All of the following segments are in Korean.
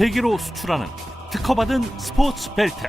세계로 수출하는 특허받은 스포츠 벨트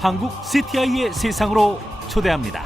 한국 CTI의 세상으로 초대합니다.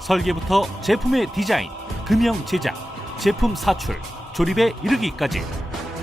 설계부터 제품의 디자인, 금형 제작, 제품 사출, 조립에 이르기까지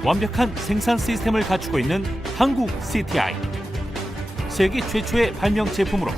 완벽한 생산 시스템을 갖추고 있는 한국 CTI. 세계 최초의 발명 제품으로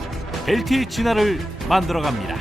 벨트의 진화를 만들어갑니다.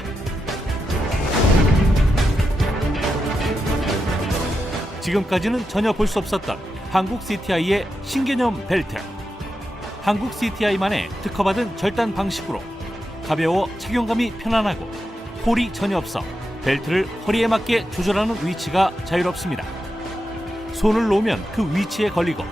지금까지는 전혀 볼 수 없었던 한국 CTI의 신개념 벨트. 한국 CTI만의 특허받은 절단 방식으로 가벼워 착용감이 편안하고 홀이 전혀 없어 벨트를 허리에 맞게 조절하는 위치가 자유롭습니다. 손을 놓으면 그 위치에 걸리고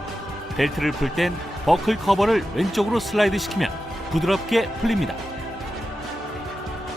벨트를 풀 땐 버클 커버를 왼쪽으로 슬라이드 시키면 부드럽게 풀립니다.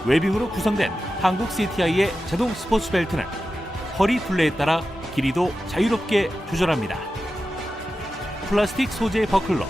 웨빙으로 구성된 한국 CTI의 자동 스포츠 벨트는 허리 둘레에 따라 길이도 자유롭게 조절합니다. 플라스틱 소재의 버클로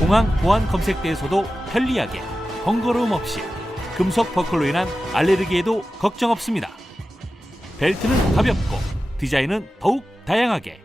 공항 보안 검색대에서도 편리하게 번거로움 없이 금속 버클로 인한 알레르기에도 걱정 없습니다. 벨트는 가볍고 디자인은 더욱 다양하게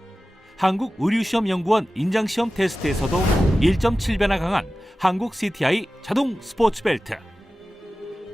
한국 의류시험연구원 인장시험 테스트에서도 1.7배나 강한 한국 CTI 자동 스포츠 벨트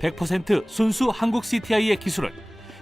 100% 순수 한국 CTI의 기술은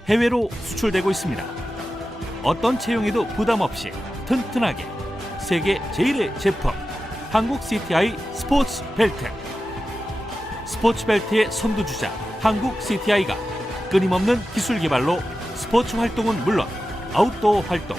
해외로 수출되고 있습니다. 어떤 체형에도 부담 없이 튼튼하게 세계 제일의 제품 한국 CTI 스포츠 벨트 스포츠 벨트의 선두주자 한국 CTI가 끊임없는 기술 개발로 스포츠 활동은 물론 아웃도어 활동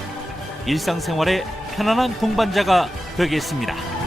일상생활의 편안한 동반자가 되겠습니다.